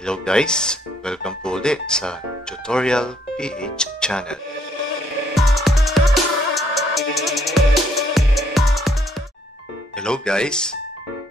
Hello guys! Welcome po ulit sa Tutorial PH channel. Hello guys!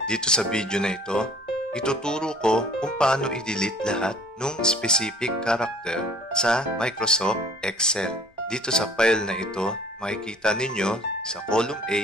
Dito sa video na ito, ituturo ko kung paano i-delete lahat ng specific character sa Microsoft Excel. Dito sa file na ito, makikita ninyo sa column A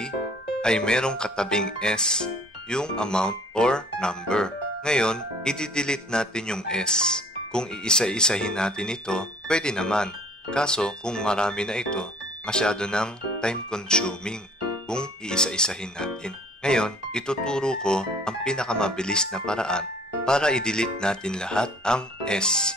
ay merong katabing S, yung amount or number. Ngayon, i-delete natin yung S. Kung iisa-isahin natin ito, pwede naman. Kaso, kung marami na ito, masyado ng time-consuming kung iisa-isahin natin. Ngayon, ituturo ko ang pinakamabilis na paraan para i-delete natin lahat ang S.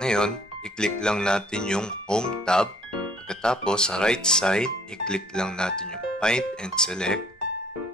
Ngayon, i-click lang natin yung Home tab. Pagkatapos, sa right side, i-click lang natin yung Find and Select.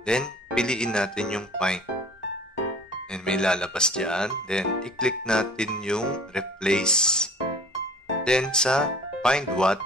Then, piliin natin yung Find. Then, may lalabas dyan. Then, i-click natin yung Replace. Then, sa Find What,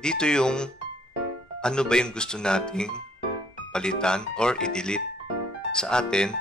dito yung ano ba yung gusto nating palitan or i-delete. Sa atin,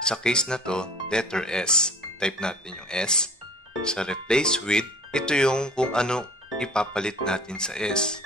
sa case na to, letter S. Type natin yung S. Sa replace with, ito yung kung ano ipapalit natin sa S.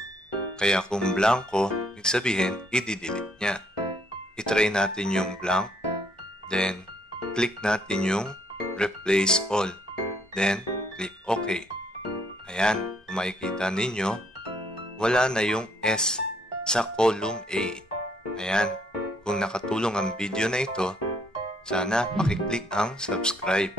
Kaya kung blanco, ibig sabihin, i-delete niya. I-try natin yung blank. Then, click natin yung replace all. Then, click OK. Ayan, makikita ninyo, wala na yung S sa column A. Ayan, kung nakatulong ang video na ito, sana pakiclick ang subscribe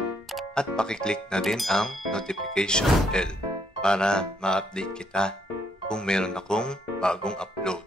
at pakiclick na rin ang notification bell para ma-update kita kung meron akong bagong upload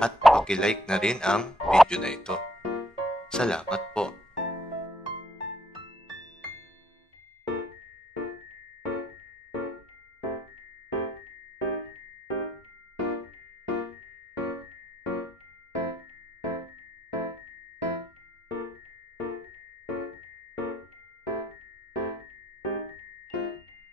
at pakilike na rin ang video na ito. Salamat po.